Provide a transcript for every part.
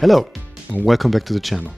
Hello, and welcome back to the channel.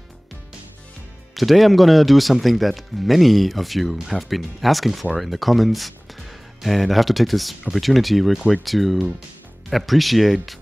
Today I'm gonna do something that many of you have been asking for in the comments, and I have to take this opportunity real quick to appreciate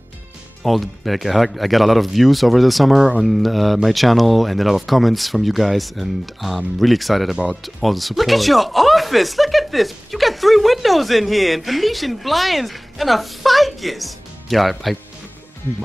all the, like I got a lot of views over the summer on uh, my channel and a lot of comments from you guys, and I'm really excited about all the support. Look at your office. Look at this. You got three windows in here, and Venetian blinds, and a ficus. Yeah, I, I,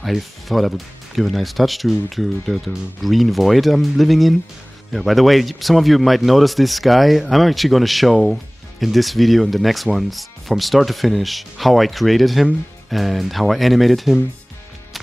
I thought I would give a nice touch to to the, the green void I'm living in. Yeah, by the way, some of you might notice this guy. I'm actually going to show in this video and the next ones from start to finish how I created him and how I animated him.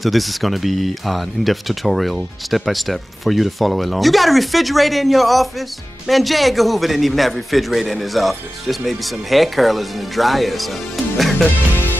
So this is going to be an in-depth tutorial, step by step, for you to follow along. You got a refrigerator in your office? Man, J. Edgar Hoover didn't even have a refrigerator in his office. Just maybe some hair curlers in the dryer or something.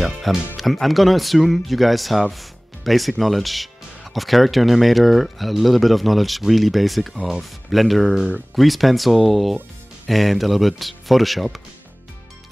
yeah, um, I'm, I'm gonna assume you guys have basic knowledge of character animator, a little bit of knowledge, really basic of Blender, Grease Pencil, and a little bit Photoshop.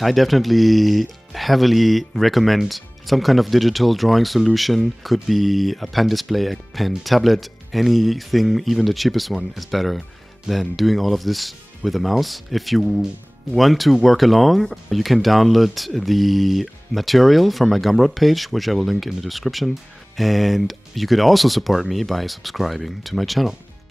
I definitely heavily recommend some kind of digital drawing solution. Could be a pen display, a pen tablet, anything, even the cheapest one is better than doing all of this with a mouse. If you want to work along, you can download the material from my Gumroad page, which I will link in the description. And you could also support me by subscribing to my channel.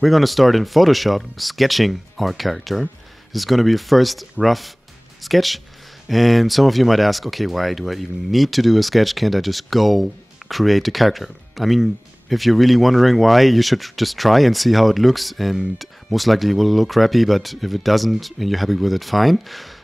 We're going to start in Photoshop sketching our character. This is going to be a first rough sketch. And some of you might ask, okay, why do I even need to do a sketch? Can't I just go create the character? I mean, if you're really wondering why, you should just try and see how it looks. And most likely it will look crappy, but if it doesn't and you're happy with it, fine.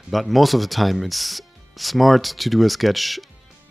But most of the time, it's smart to do a sketch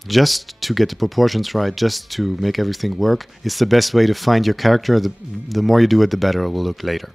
just to get the proportions right, just to make everything work. It's the best way to find your character. The, the more you do it, the better it will look later.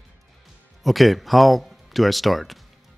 Okay, how do I start?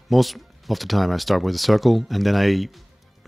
Most of the time I start with a circle and then I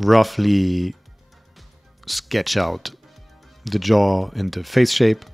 roughly sketch out the jaw and the face shape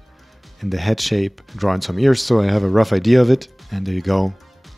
and the head shape, draw in some ears so I have a rough idea of it. And there you go,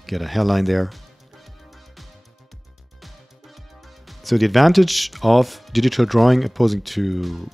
get a hairline there. So the advantage of digital drawing opposing to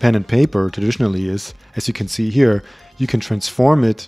pen and paper traditionally is, as you can see here, you can transform it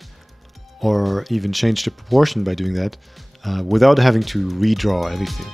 or even change the proportion by doing that uh, without having to redraw everything.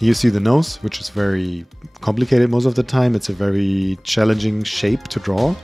You see the nose, which is very complicated most of the time. It's a very challenging shape to draw.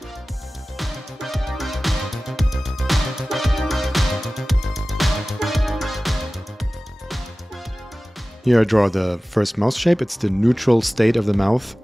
Here I draw the first mouth shape. It's the neutral state of the mouth.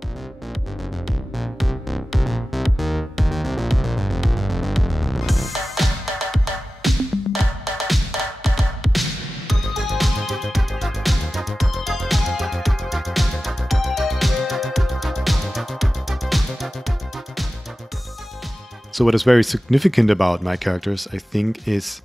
So what is very significant about my characters, I think, is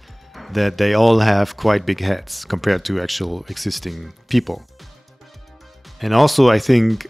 that they all have quite big heads compared to actual existing people. And also, I think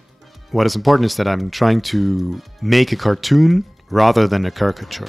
what is important is that I'm trying to make a cartoon rather than a caricature.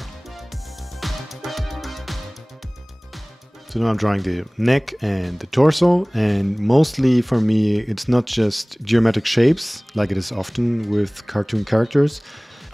So now I'm drawing the neck and the torso, and mostly for me, it's not just geometric shapes like it is often with cartoon characters,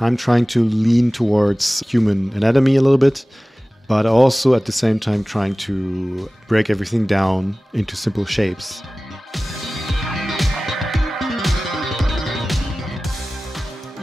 I'm trying to lean towards human anatomy a little bit, but also at the same time trying to break everything down into simple shapes.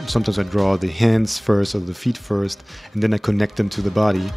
Sometimes I draw the hands first or the feet first, and then I connect them to the body.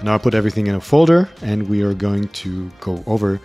So now I put everything in a folder and we are going to go over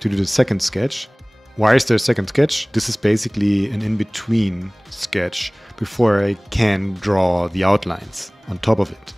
to do the second sketch. Why is there a second sketch? This is basically an in-between sketch before I can draw the outlines on top of it.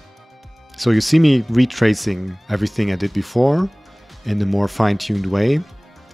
So you see me retracing everything I did before in a more fine-tuned way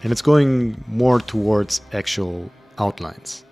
and it's going more towards actual outlines.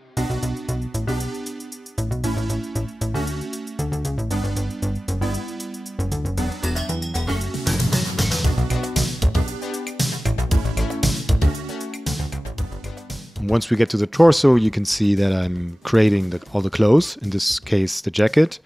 Once we get to the torso, you can see that I'm creating the, all the clothes, in this case, the jacket.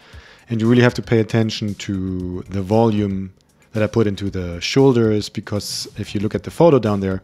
And you really have to pay attention to the volume that I put into the shoulders because if you look at the photo down there,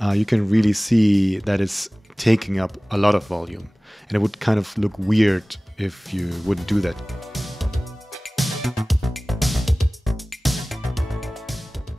uh, you can really see that it's taking up a lot of volume. And it would kind of look weird if you wouldn't do that.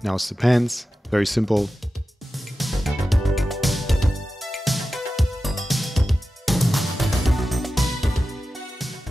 Now it's the pants, very simple.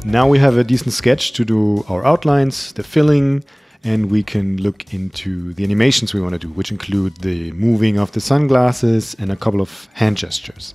Now we have a decent sketch to do our outlines, the filling, and we can look into the animations we want to do, which include the moving of the sunglasses and a couple of hand gestures.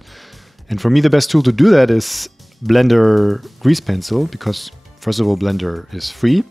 And for me, the best tool to do that is Blender Grease Pencil, because first of all, Blender is free.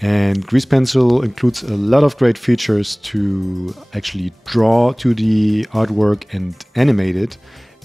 And Grease Pencil includes a lot of great features to actually draw to the artwork and animate it.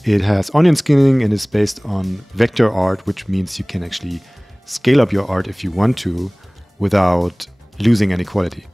It has onion skinning and is based on vector art, which means you can actually scale up your art if you want to without losing any quality.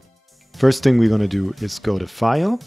First thing we're going to do is go to File,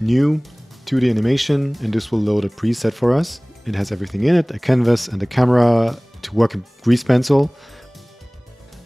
New, 2D Animation, and this will load a preset for us. It has everything in it, a canvas and a camera to work in Grease Pencil.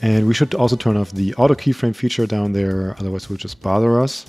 And we should also turn off the auto keyframe feature down there, otherwise it will just bother us.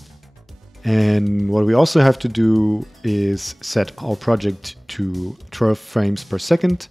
And what we also have to do is set our project to 12 frames per second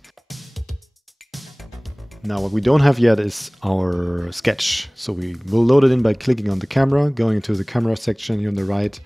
now what we don't have yet is our sketch. So we will load it in by clicking on the camera, going into the camera section here on the right,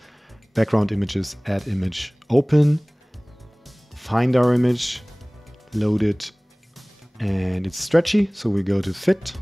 background images, add image, open, find our image, load it, and it's stretchy, so we go to fit.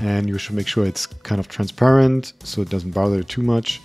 And you should make sure it's kind of transparent so it doesn't bother too much.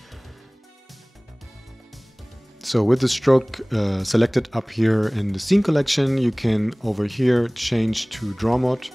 So with the stroke uh, selected up here in the scene collection, you can over here change to draw mode.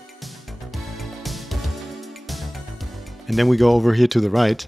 And then we go over here to the right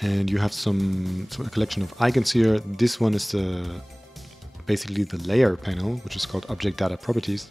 and you have some, some collection of icons here. This one is the basically the layer panel, which is called object data properties.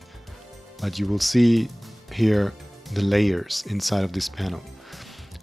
But you will see here the layers inside of this panel.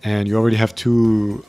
And you already have two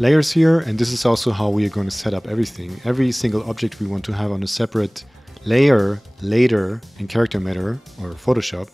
layers here and this is also how we are going to set up everything. Every single object we want to have on a separate layer later in Character Animator or Photoshop.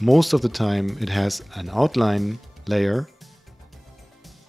Most of the time it has an outline layer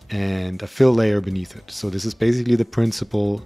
and a fill layer beneath it. So this is basically the principle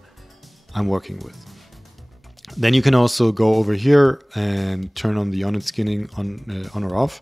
I'm working with. Then you can also go over here and turn on the onion skinning on, uh, on or off.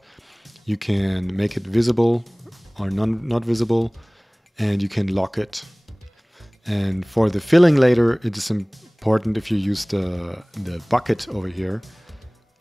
You can make it visible or non, not visible and you can lock it. And for the filling later, it is important if you use the, the bucket over here,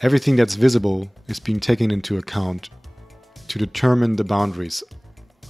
everything that's visible is being taken into account to determine the boundaries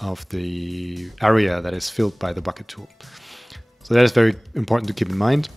of the area that is filled by the bucket tool. So that is very important to keep in mind.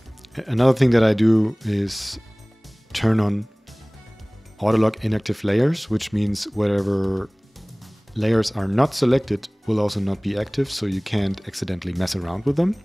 Another thing that I do is turn on autolock inactive layers, which means whatever layers are not selected will also not be active, so you can't accidentally mess around with them.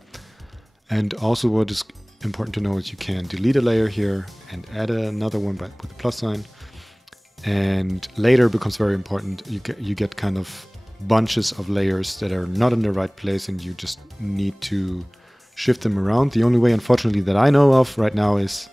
And also what is important to know is you can delete a layer here and add another one by, with a plus sign. And later becomes very important. You get, you get kind of bunches of layers that are not in the right place and you just need to shift them around. The only way, unfortunately, that I know of right now is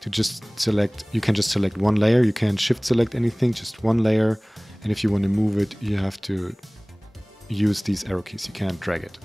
to just select, you can just select one layer. You can't shift select anything, just one layer and if you want to move it, you have to use these arrow keys. You can't drag it.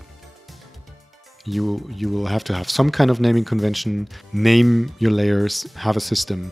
You, you will have to have some kind of naming convention, name your layers, have a system.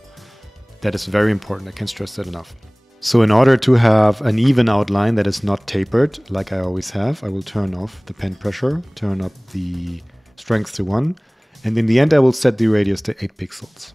That is very important. I can't stress that enough. So in order to have an even outline that is not tapered, like I always have, I will turn off the pen pressure, turn up the strength to 1, and in the end I will set the radius to 8 pixels.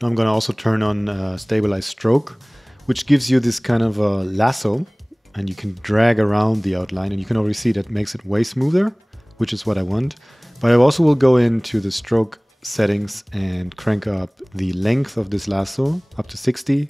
Now I'm going to also turn on uh, stabilize stroke which gives you this kind of a lasso and you can drag around the outline and you can already see that makes it way smoother, which is what I want. But I also will go into the stroke settings and crank up the length of this lasso up to 60.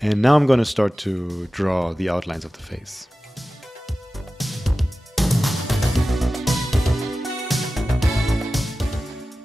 And now I'm going to start to draw the outlines of the face.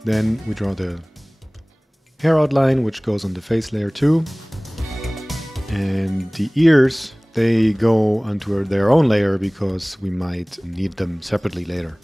Then we draw the hair outline, which goes on the face layer too. And the ears, they go onto their own layer because we might need them separately later.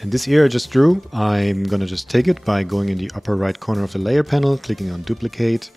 And this ear I just drew, I'm gonna just take it by going in the upper right corner of the layer panel, clicking on duplicate,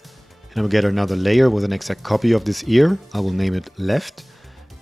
and I will get another layer with an exact copy of this ear. I will name it left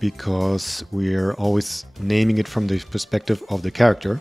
because we're always naming it from the perspective of the character.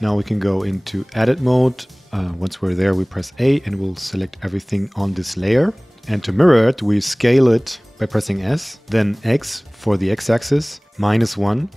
Now we can go into edit mode. Uh, once we're there, we press A and we'll select everything on this layer. And to mirror it, we scale it by pressing S, then X for the X-axis, minus 1,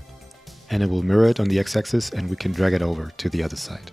and it will mirror it on the x-axis and we can drag it over to the other side.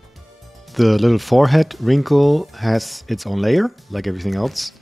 The little forehead wrinkle has its own layer, like everything else.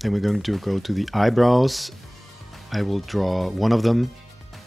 Then we're going to go to the eyebrows. I will draw one of them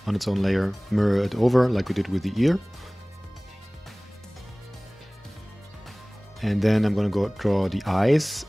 on its own layer, mirror it over like we did with the ear. And then I'm going to go draw the eyes,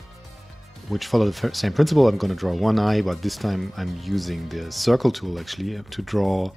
which follow the same principle. I'm going to draw one eye, but this time I'm using the circle tool actually uh, to draw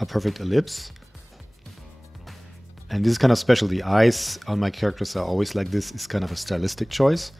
a perfect ellipse. And this is kind of special. The eyes on my characters are always like this. It's kind of a stylistic choice.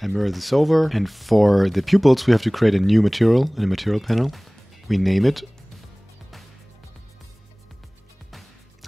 I mirror this over. And for the pupils, we have to create a new material in a material panel. We name it.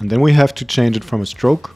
And then we have to change it from a stroke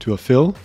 to a fill.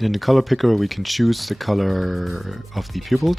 In the color picker, we can choose the color of the pupils.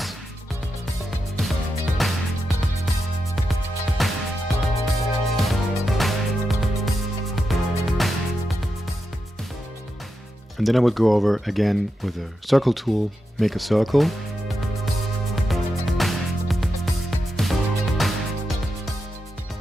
And then I would go over again with a circle tool, make a circle.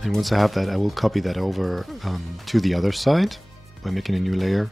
And once I have that, I will copy that over um, to the other side by making a new layer.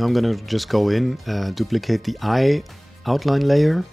Now I'm gonna just go in, uh, duplicate the eye outline layer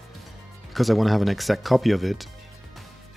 because I wanna have an exact copy of it.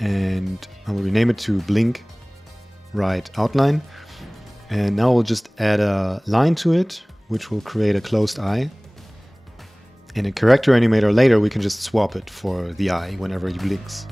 And I will rename it to blink right outline. And now we'll just add a line to it which will create a closed eye. In a character animator later, we can just swap it for the eye whenever it blinks.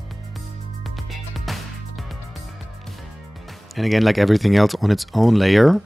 And again, like everything else on its own layer,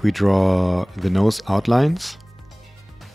we draw the nose outlines.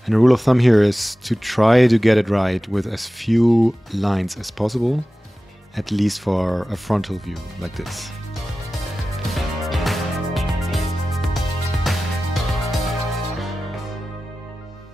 And the rule of thumb here is to try to get it right with as few lines as possible, at least for a frontal view like this.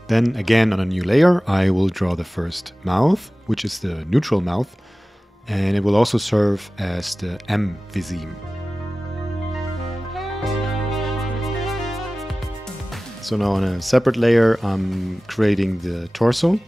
Then again on a new layer, I will draw the first mouth, which is the neutral mouth, and it will also serve as the M So now on a separate layer, I'm creating the torso,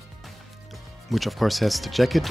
which of course has the jacket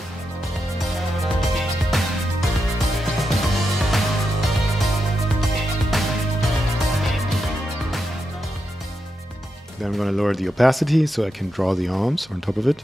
Then I'm going to lower the opacity so I can draw the arms on top of it.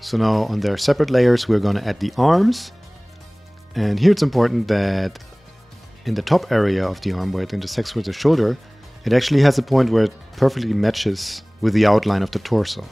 So now on their separate layers, we're going to add the arms. And here it's important that in the top area of the arm where it intersects with the shoulder, it actually has a point where it perfectly matches with the outline of the torso.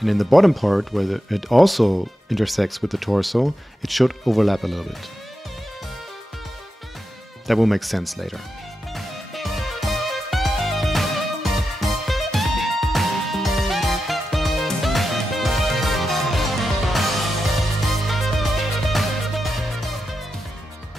And in the bottom part, where it also intersects with the torso, it should overlap a little bit. That will make sense later.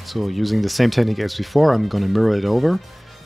So using the same technique as before, I'm going to mirror it over.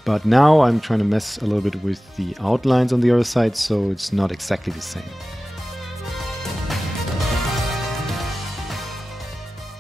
But now I'm trying to mess a little bit with the outlines on the other side, so it's not exactly the same.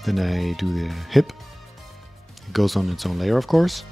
Then I do the hip. It goes on its own layer, of course.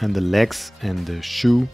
And the legs and the shoe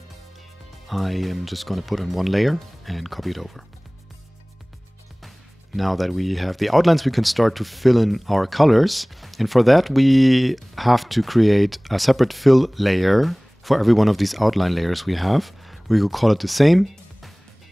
I am just going to put on one layer and copy it over. Now that we have the outlines, we can start to fill in our colors. And for that, we have to create a separate fill layer for every one of these outline layers we have. We will call it the same,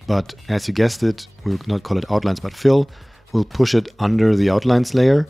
but as you guessed it, we will not call it outlines, but fill. We'll push it under the outlines layer.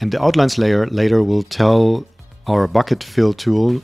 And the outlines layer later will tell our bucket fill tool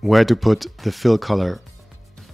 where to put the fill color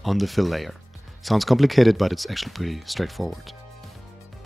on the fill layer. Sounds complicated, but it's actually pretty straightforward.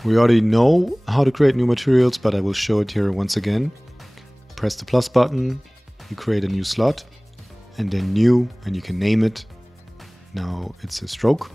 We already know how to create new materials, but I will show it here once again. Press the plus button, you create a new slot, and then new, and you can name it. Now it's a stroke,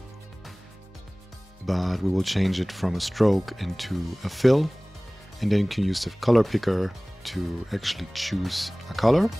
but we will change it from a stroke into a fill. And then you can use the color picker to actually choose a color.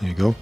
There you go.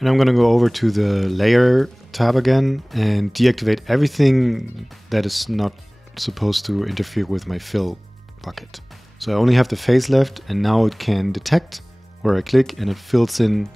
And I'm going to go over to the layer tab again and deactivate everything that is not supposed to interfere with my fill bucket. So I only have the face left and now it can detect where I click and it fills in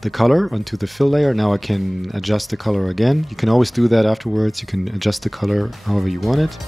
the color onto the fill layer. Now I can adjust the color again. You can always do that afterwards. You can adjust the color however you want it.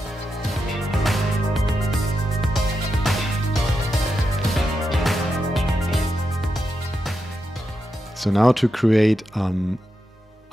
So now to create um,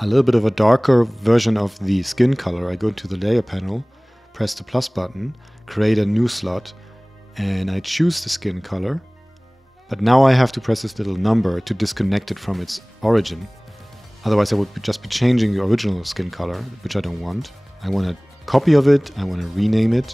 a little bit of a darker version of the skin color, I go to the layer panel, press the plus button, create a new slot, and I choose the skin color. But now I have to press this little number to disconnect it from its origin. Otherwise I would just be changing the original skin color, which I don't want. I want a copy of it, I want to rename it.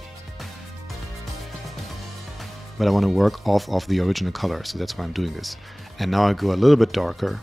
But I want to work off of the original color, so that's why I'm doing this. And now I go a little bit darker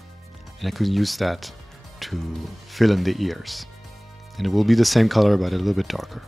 and I can use that to fill in the ears. And it will be the same color but a little bit darker.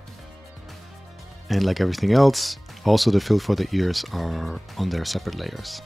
And like everything else, also the fill for the ears are on their separate layers.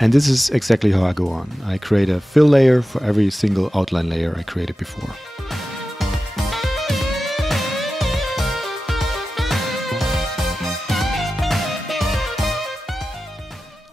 And this is exactly how I go on. I create a fill layer for every single outline layer I created before.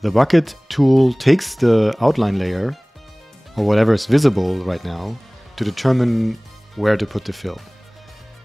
The bucket tool takes the outline layer, or whatever is visible right now, to determine where to put the fill.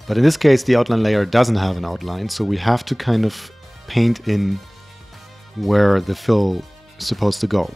But in this case, the outline layer doesn't have an outline, so we have to kind of paint in where the fill is supposed to go.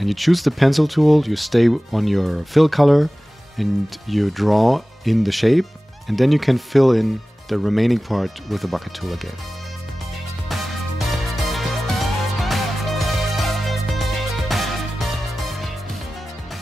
And you choose the pencil tool, you stay on your fill color, and you draw in the shape, and then you can fill in the remaining part with the bucket tool again.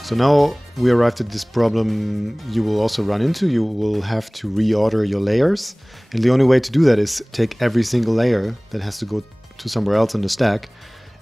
So now we arrived at this problem you will also run into. You will have to reorder your layers. And the only way to do that is take every single layer that has to go to somewhere else in the stack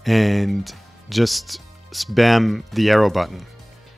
and just spam the arrow button.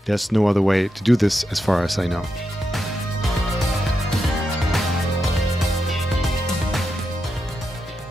There's no other way to do this as far as I know.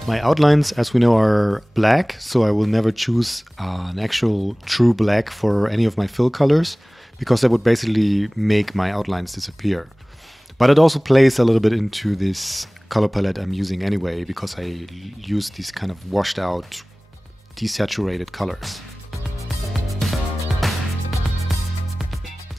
My outlines, as we know, are black, so I will never choose uh, an actual true black for any of my fill colors, because that would basically make my outlines disappear. But it also plays a little bit into this color palette I'm using anyway, because I use these kind of washed out, desaturated colors.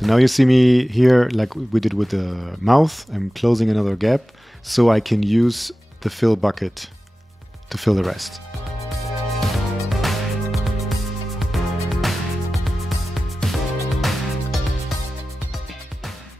Now you see me here, like we did with the mouth, I'm closing another gap, so I can use the fill bucket to fill the rest.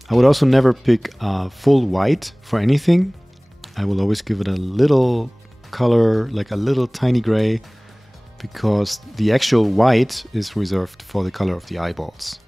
I would also never pick a full white for anything. I will always give it a little color, like a little tiny gray, because the actual white is reserved for the color of the eyeballs.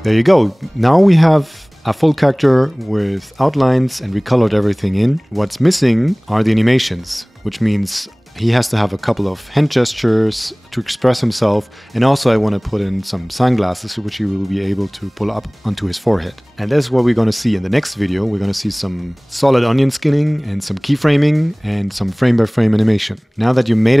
There you go. Now we have a full character with outlines and recolored everything in. What's missing are the animations, which means he has to have a couple of hand gestures to express himself and also I want to put in some sunglasses which he will be able to pull up onto his forehead. And that's what we're going to see in the next video. We're going to see some solid onion skinning and some keyframing and some frame by frame animation. Now that you made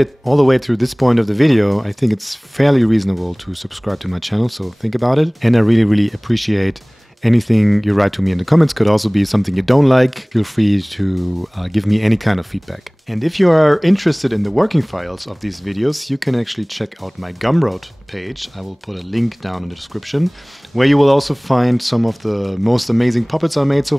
it all the way through this point of the video, I think it's fairly reasonable to subscribe to my channel, so think about it. And I really, really appreciate Anything you write to me in the comments could also be something you don't like. Feel free to uh, give me any kind of feedback. And if you are interested in the working files of these videos, you can actually check out my Gumroad page. I will put a link down in the description, where you will also find some of the most amazing puppets I made so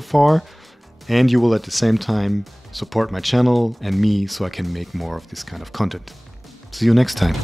far. And you will at the same time support my channel and me so I can make more of this kind of content. See you next time.